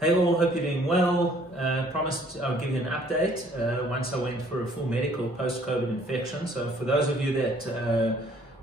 Hey all, hope you're doing well. Uh, promised I'll give you an update uh, once I went for a full medical post-COVID infection. So for those of you that uh,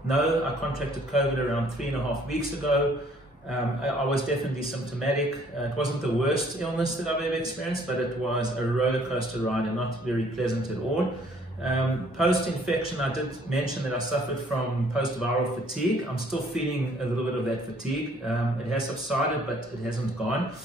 know, I contracted COVID around three and a half weeks ago. Um, I, I, was definitely symptomatic. Uh, it wasn't the worst illness that I've ever experienced, but it was a roller coaster ride and not very pleasant at all. Um, post-infection, I did mention that I suffered from post-viral fatigue. I'm still feeling a little bit of that fatigue. Um, it has subsided, but it hasn't gone.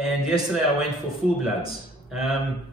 And yesterday I went for full bloods um,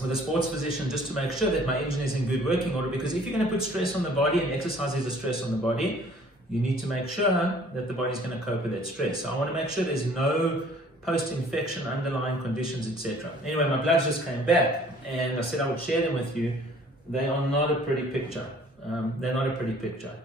with a sports physician just to make sure that my engine is in good working order. Because if you're going to put stress on the body, and exercise is a stress on the body, you need to make sure that the body's going to cope with that stress. So I want to make sure there's no post-infection underlying conditions, etc. Anyway, my bloods just came back, and I said I would share them with you. They are not a pretty picture. Um, they're not a pretty picture.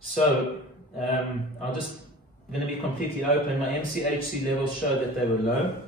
So um, I'll just I'm going to be completely open. My MCHC levels show that they were low.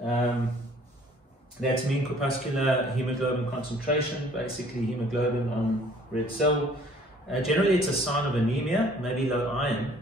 Um, that's mean corpuscular hemoglobin concentration, basically hemoglobin on red cell. Uh, generally, it's a sign of anemia, maybe low iron.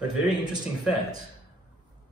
But very interesting fact,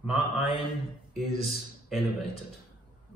my iron is elevated.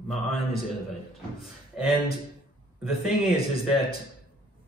My iron is elevated. And the thing is, is that,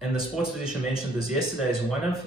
and the sports physician mentioned this yesterday, is one of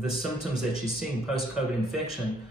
the symptoms that she's seeing post-COVID infection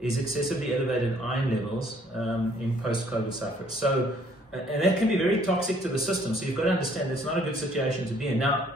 is excessively elevated iron levels um, in post-COVID sufferers. So, and that can be very toxic to the system. So you've got to understand it's not a good situation to be in. Now,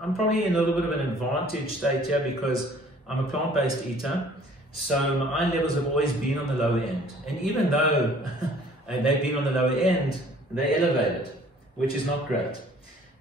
I'm probably in a little bit of an advantage state here because I'm a plant-based eater. So my iron levels have always been on the lower end. And even though they've been on the lower end, they're elevated, which is not great.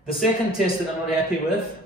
The second test that I'm not happy with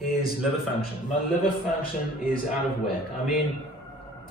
is liver function. My liver function is out of whack. I mean,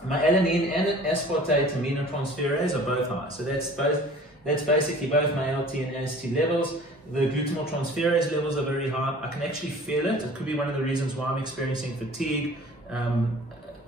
my alanine and aspartate aminotransferase are both high. So that's both that's basically both my ALT and AST levels. The glutamyl transferase levels are very high. I can actually feel it. It could be one of the reasons why I'm experiencing fatigue, um,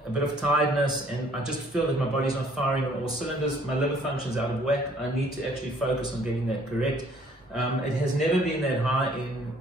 a bit of tiredness, and I just feel that my body's not firing on all cylinders. My liver function's out of whack. I need to actually focus on getting that correct. Um, it has never been that high in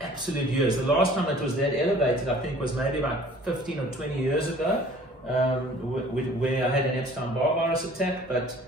absolute years. The last time it was that elevated, I think, was maybe about 15 or 20 years ago, um, where I had an Epstein-Barr virus attack, but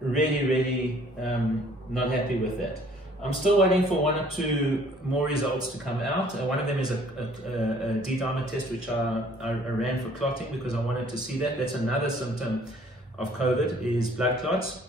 really, really um, not happy with that. I'm still waiting for one or two more results to come out. Uh, one of them is a, a, a D-dimer test, which I, I, ran for clotting because I wanted to see that. That's another symptom of COVID, is blood clots.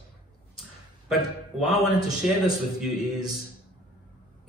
But why I wanted to share this with you is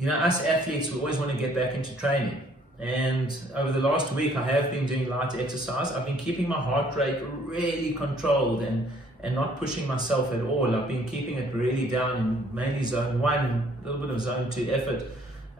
you know, us athletes, we always want to get back into training. And over the last week, I have been doing light exercise. I've been keeping my heart rate really controlled and, and not pushing myself at all. I've been keeping it really down in mainly zone one, a little bit of zone two effort,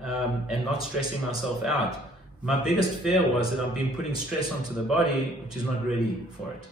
um, and not stressing myself out. My biggest fear was that I've been putting stress onto the body, which is not ready for it.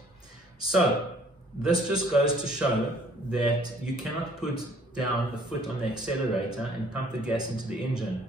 So, this just goes to show that you cannot put down the foot on the accelerator and pump the gas into the engine,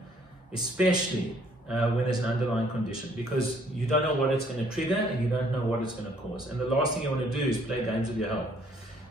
especially uh, when there's an underlying condition, because you don't know what it's going to trigger and you don't know what it's going to cause. And the last thing you want to do is play games with your health.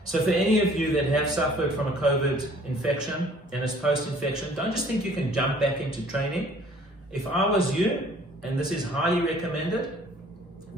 So for any of you that have suffered from a COVID infection and it's post-infection, don't just think you can jump back into training. If I was you, and this is highly recommended,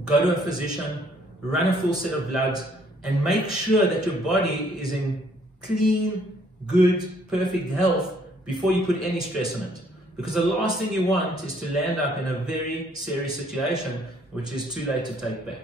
go to a physician, run a full set of bloods, and make sure that your body is in clean, good, perfect health before you put any stress on it. Because the last thing you want is to land up in a very serious situation, which is too late to take back.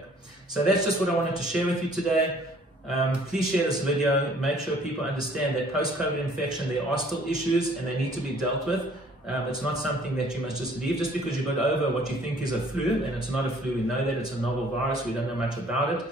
So that's just what I wanted to share with you today. Um, please share this video. Make sure people understand that post-COVID infection, there are still issues and they need to be dealt with. Um, it's not something that you must just leave just because you got over what you think is a flu, and it's not a flu. We know that it's a novel virus. We don't know much about it.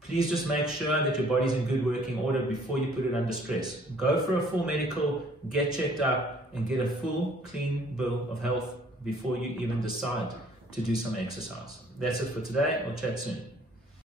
Please just make sure that your body's in good working order before you put it under stress. Go for a full medical, get checked up, and get a full, clean bill of health before you even decide to do some exercise. That's it for today. I'll chat soon.